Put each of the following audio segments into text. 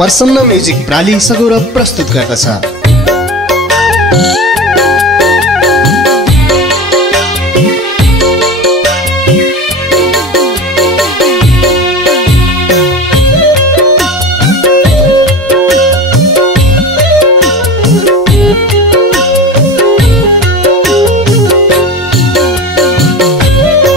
प्रसन्न म्युजिक प्राली सगौरव प्रस्तुत गर्दछ।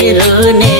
हेर्ने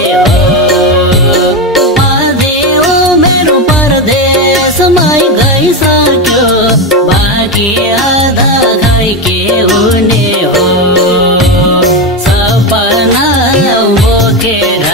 महादेव मेरो परदेशमा गइसक्यो बाकि आधा खाइ के हुने हो सपना बोकेर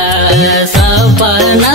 सपना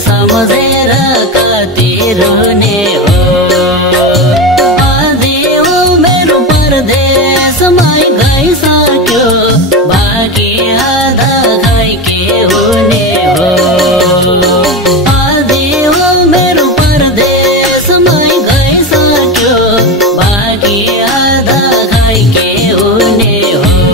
सम्झेर कति रुने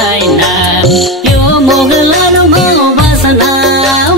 छैन यो मोगलहरूमा बस्न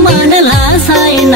मनला छैन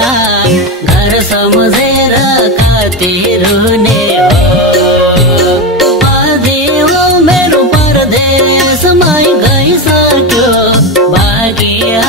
घर सम्झेर कति रुने हो परदेव मेरो परदेशमै गइसक्यो भाग्य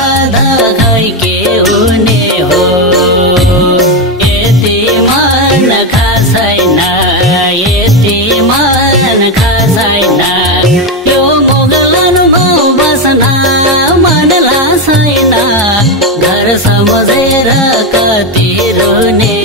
मजेर कति रोने